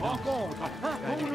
Rencontre Un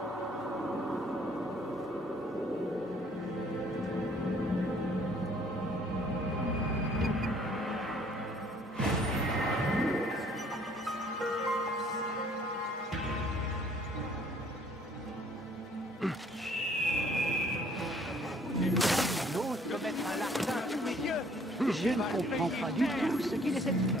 Je ne comprends pas du tout ce qu'il essaie de faire.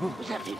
Vous avez vu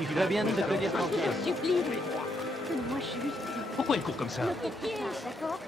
Il va bien de te dire tranquille. Je supplie. Moi, je suis... Pourquoi il court comme ça d'accord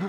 Un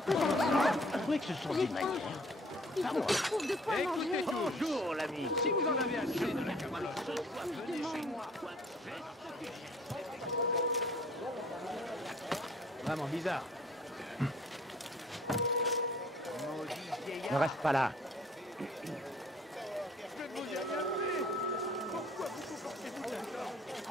peu d'argent. Oui, que ce sont des manières. Il faut que je trouve de quoi manger. Bonjour, l'ami Si vous en avez assez de la Je venez chez moi. Vraiment bizarre. Ne reste pas là.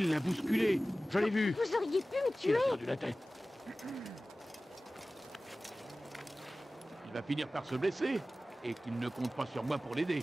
Il l'a bousculé. Je l'ai vu. Vous auriez pu me Il tuer. a perdu la tête. Il va finir par se blesser et qu'il ne compte pas sur moi pour l'aider.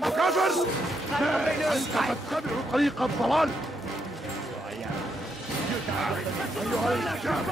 مكافر أنت تتبع طريق الضلال أيها الشاب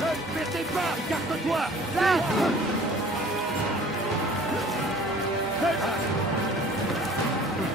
Ne mettez pas Garde-toi Là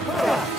Ah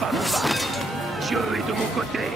va me battre. Dieu est de mon côté.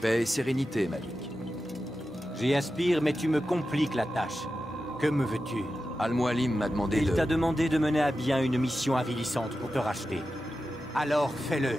Paix et sérénité, Malik. J'y aspire, mais tu me compliques la tâche. Que me veux-tu? Al-Mualim m'a demandé Il de... t'a demandé de mener à bien une mission avilissante pour te racheter. Alors fais-le.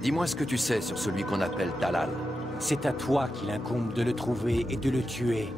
Dis-moi ce que tu sais sur celui qu'on appelle Talal. C'est à toi qu'il incombe de le trouver et de le tuer.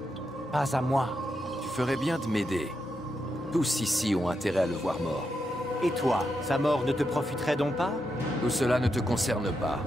Pas à moi. Tu ferais bien de m'aider. Tous ici ont intérêt à le voir mort. Et toi, sa mort ne te profiterait donc pas? Tout cela ne te concerne pas.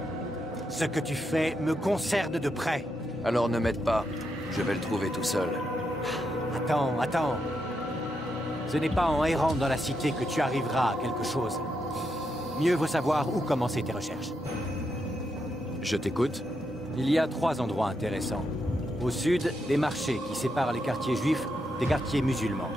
Ce que tu fais me concerne de près. Alors ne m'aide pas. Je vais le trouver tout seul. Attends, attends. Ce n'est pas en errant dans la cité que tu arriveras à quelque chose. Mieux vaut savoir où commencer tes recherches. Je t'écoute Il y a trois endroits intéressants. Au sud, les marchés qui séparent les quartiers juifs des quartiers musulmans.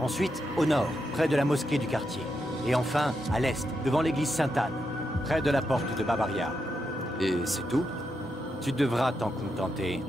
Ensuite, au nord, près de la mosquée du quartier. Et enfin, à l'est, devant l'église Sainte-Anne, près de la porte de Bavaria. Et c'est tout? Tu devras t'en contenter.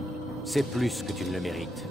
C'est plus que tu ne le mérites.